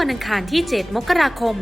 วันอังคารที่ 7 มกราคม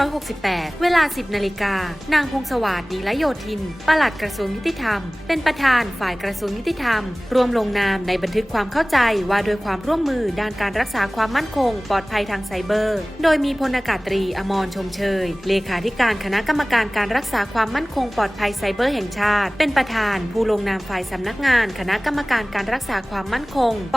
2568 เวลา 10 นาฬิกา นางพงศวาสนีละโยธิน ปลัดกระทรวงยุติธรรม เป็นประธานฝ่ายกระทรวงยุติธรรม ร่วมลงนามในบันทึกความเข้าใจว่าโดยความร่วมมือด้านการรักษาความมั่นคง ปลอดภัยทางไซเบอร์ โดยมีพลอากาศตรีอมรชมเชย เลขาธิการคณะกรรมการการรักษาความมั่นคงปลอดภัยไซเบอร์แห่งชาติ เป็นประธานผู้ลงนามฝ่ายสำนักงาน คณะกรรมการการรักษาความมั่นคง ป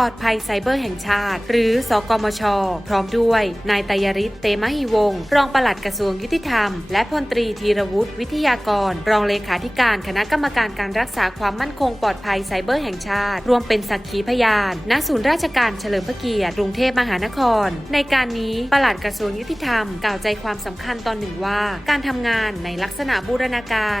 ลอดภัยไซเบอร์แห่งชาติ หรือ สกมช พร้อมด้วยนายตยริศเตมหิวงรองปลัดกระทรวงยุติธรรม และพลตรีธีรวุฒิวิทยากร รองเลขาธิการคณะกรรมการการรักษาความมั่นคงปลอดภัยไซเบอร์แห่งชาติ รวมเป็นสักขีพยาน ณ ศูนย์ราชการเฉลิมพระเกียรติกรุงเทพมหานคร ในการนี้ปลัดกระทรวงยุติธรรม กล่าวใจความสำคัญตอนหนึ่งว่า การทำงานในลักษณะบูรณาการ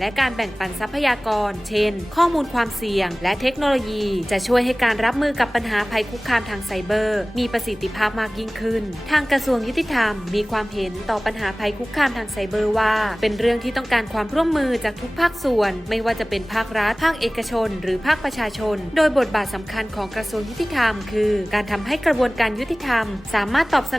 และการแบ่งปันทรัพยากร เช่น ข้อมูลความเสี่ยง และเทคโนโลยี จะช่วยให้การรับมือกับปัญหาภัยคุกคามทางไซเบอร์ มีประสิทธิภาพมากยิ่งขึ้น ทางกระทรวงยุติธรรมมีความเห็นต่อปัญหาภัยคุกคามทางไซเบอร์ว่า เป็นเรื่องที่ต้องการความร่วมมือจากทุกภาคส่วน ไม่ว่าจะเป็นภาครัฐ ภาคเอกชน หรือภาคประชาชน โดยบทบาทสำคัญของกระทรวงยุติธรรม คือการทำให้กระบวนการยุติธรรม สามารถตอบส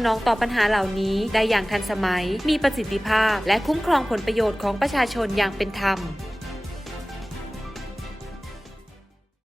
นองต่อปัญหาเหล่านี้ ได้อย่างทันสมัย มีประสิทธิภาพ และคุ้มครองผลประโยชน์ของประชาชนอย่างเป็นธรรม